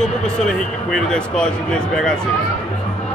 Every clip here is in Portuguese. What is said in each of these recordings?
sou o professor Henrique Coelho da Escola de Inglês BHZ.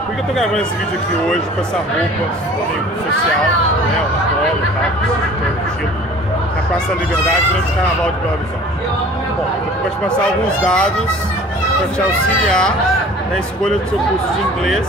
Por que eu tô gravando esse vídeo aqui hoje com essa roupa social, né, um polo e tal, estilo, na Praça da Liberdade durante o Carnaval de Belo Horizonte? Bom, eu vou te passar alguns dados para te auxiliar na escolha do seu curso de inglês,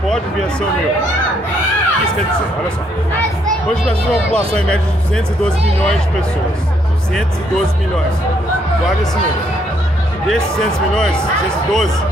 pode vir a ser o meu. O que isso quer dizer? Olha só. Hoje nós temos uma população em média de 212 milhões de pessoas. 212 milhões. Guarda esse número. Desses 200 milhões, 212,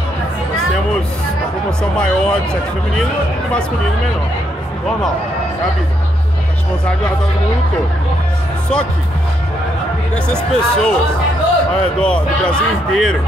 nós temos uma proporção maior de sexo feminino e masculino menor. Normal, é a vida. A responsabilidade guardada no mundo todo. Só que, dessas pessoas ao redor do Brasil inteiro,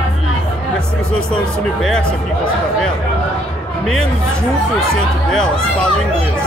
e essas pessoas estão nesse universo aqui que você está vendo, menos de 1% delas falam inglês.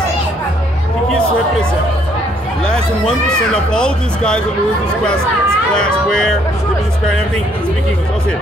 O que, que isso representa? Less than 1% of all these guys in this class, class where the square and everything speak English. Ou seja,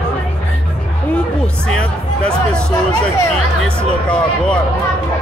1% das pessoas aqui nesse local agora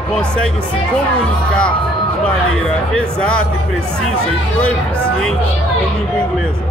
conseguem se comunicar de maneira exata e precisa e proeficiente em língua inglesa.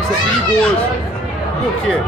Isso é perigoso. Por quê?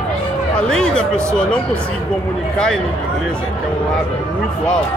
Além da pessoa não conseguir comunicar em língua inglesa, que é um lado muito alto,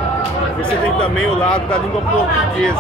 você tem também o lado da língua portuguesa.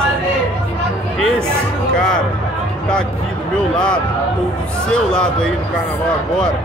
Esse cara que está aqui do meu lado, ou do seu lado aí no carnaval agora,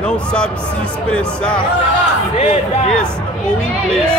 não sabe se expressar em português ou em inglês.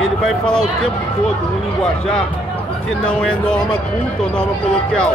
Ele vai falar o tempo todo no linguajar que não é norma culta ou norma coloquial.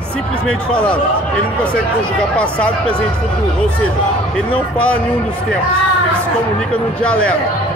Simplesmente falando, ele não consegue conjugar passado, presente e futuro. Ou seja, ele não fala nenhum dos tempos, ele se comunica num dialeto.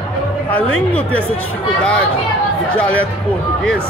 Além de eu ter essa dificuldade do dialeto português,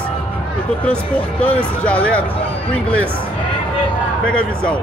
eu estou transportando esse dialeto para o inglês. Pega a visão.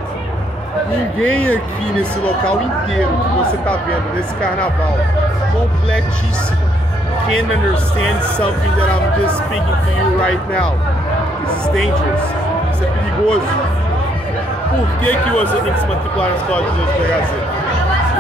Ninguém aqui nesse local inteiro que você está vendo, nesse carnaval, completíssimo, can understand something that I'm just speaking to you right now. This is dangerous. Isso é perigoso. Por que, que você tem que se matricular na escola de Deus PHZ?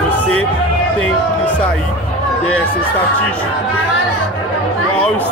Você tem que sair dessa estatística.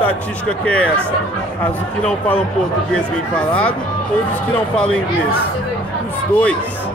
Estatística que é essa? As que não falam português bem falado ou dos que não falam inglês? Os dois.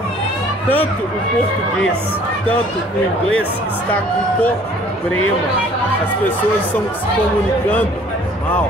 Tanto o português, tanto o inglês está com problema. As pessoas estão se comunicando mal.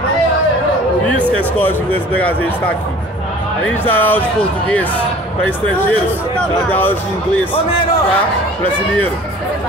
Por isso que a escola de inglês do BHZ está aqui. Além de dar aula de português para estrangeiros, ela dá aula de inglês para brasileiro.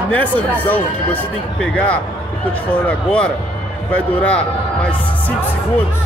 E nessa visão que você tem que pegar, que eu estou te falando agora, vai durar mais 5 segundos,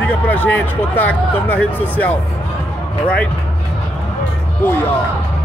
liga pra gente, contato, estamos na rede social. Alright? Booyah!